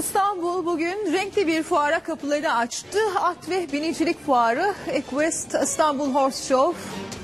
İstanbul bugün renkli bir fuara kapılarını açtı. At ve binicilik fuarı Equest İstanbul Horse Show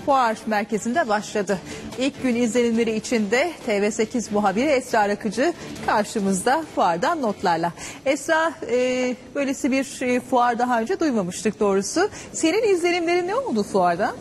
fuar merkezinde başladı. İlk gün izlenimleri içinde TV8 muhabiri Esra Rakıcı karşımızda fuardan notlarla. Esra e, böylesi bir e, fuar daha önce duymamıştık doğrusu. Senin izlenimlerin ne oldu fuarda?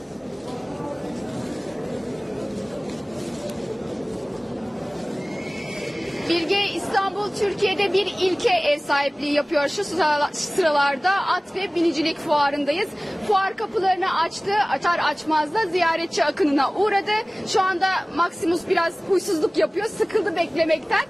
Bilge İstanbul Türkiye'de bir ilke ev sahipliği yapıyor. Şu sıra- sıralarda at ve binicilik fuarındayız. Fuar kapılarını açtı. Açar açmaz da ziyaretçi akınına uğradı. Şu anda Maximus biraz huysuzluk yapıyor. Sıkıldı beklemekten.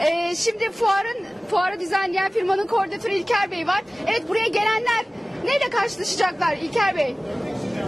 Ee, şimdi fuarın fuarı düzenleyen firmanın koordinatörü İlker Bey var. Evet buraya gelenler neyle karşılaşacaklar İlker Bey?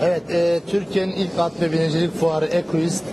Evet, e, Türkiye'nin ilk at ve binicilik fuarı Equist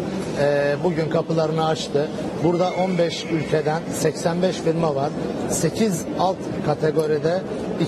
e, bugün kapılarını açtı. Burada 15 ülkeden 85 firma var. 8 alt kategoride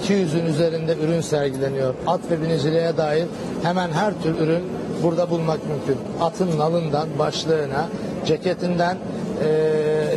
200'ün üzerinde ürün sergileniyor. At ve biniciliğe dair hemen her tür ürün burada bulmak mümkün. Atın nalından, başlığına, ceketinden, e,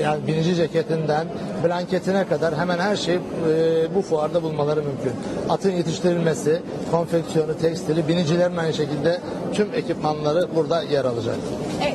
yani binici ceketinden blanketine kadar hemen her şeyi e, bu fuarda bulmaları mümkün. Atın yetiştirilmesi, konfeksiyonu, tekstili, binicilerin aynı şekilde tüm ekipmanları burada yer alacak. Evet.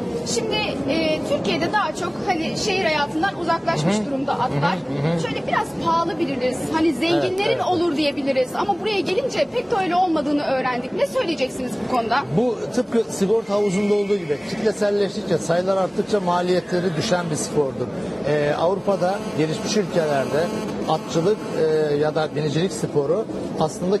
Şimdi e, Türkiye'de daha çok hani şehir hayatından uzaklaşmış durumda atlar. Şöyle biraz pahalı biliriz. Hani zenginlerin Evet, evet. olur diyebiliriz. Ama buraya gelince pek de öyle olmadığını öğrendik. Ne söyleyeceksiniz bu konuda? Bu tıpkı sigorta havuzunda olduğu gibi kitleselleştikçe, sayılar arttıkça maliyetleri düşen bir spordur. Ee, Avrupa'da, gelişmiş ülkelerde atçılık e, ya da binicilik sporu aslında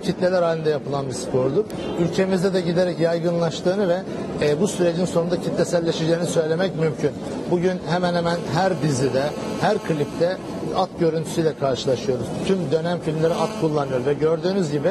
kitleler halinde yapılan bir spordur. Ülkemizde de giderek yaygınlaştığını ve e, bu sürecin sonunda kitleselleşeceğini söylemek mümkün. Bugün hemen hemen her dizide, her klipte at görüntüsüyle karşılaşıyoruz. Tüm dönem filmleri at kullanıyor ve gördüğünüz gibi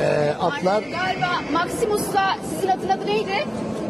e, atlar galiba Maximus'la sizin adın adı neydi?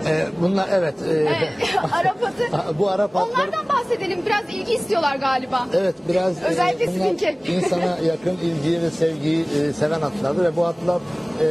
E, bunlar evet e, Evet, Arap atı. bu Arap atları Onlardan bahsedelim. Biraz ilgi istiyorlar galiba. evet biraz e, Özellikle bunlar sizinki. insana yakın ilgiyi ve sevgiyi e, seven atlardır ve bu atlar e,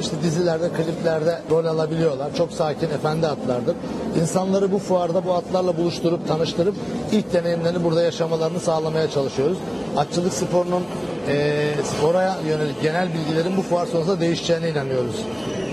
işte dizilerde, kliplerde rol alabiliyorlar. Çok sakin, efendi atlardır. İnsanları bu fuarda bu atlarla buluşturup, tanıştırıp ilk deneyimlerini burada yaşamalarını sağlamaya çalışıyoruz. Atçılık sporunun e, spora yönelik genel bilgilerin bu fuar sonrasında değişeceğine inanıyoruz.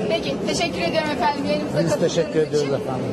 Peki, teşekkür ediyorum efendim yayınımıza Biz katıldığınız teşekkür ediyoruz için. efendim.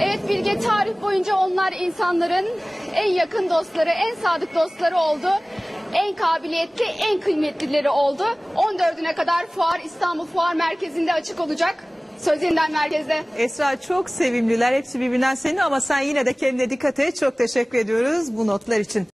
Evet Bilge tarih boyunca onlar insanların en yakın dostları, en sadık dostları oldu. En kabiliyetli, en kıymetlileri oldu. 14'üne kadar fuar İstanbul Fuar Merkezi'nde açık olacak. Söz yeniden merkezde. Esra çok sevimliler. Hepsi birbirinden senin ama sen yine de kendine dikkat et. Çok teşekkür ediyoruz bu notlar için.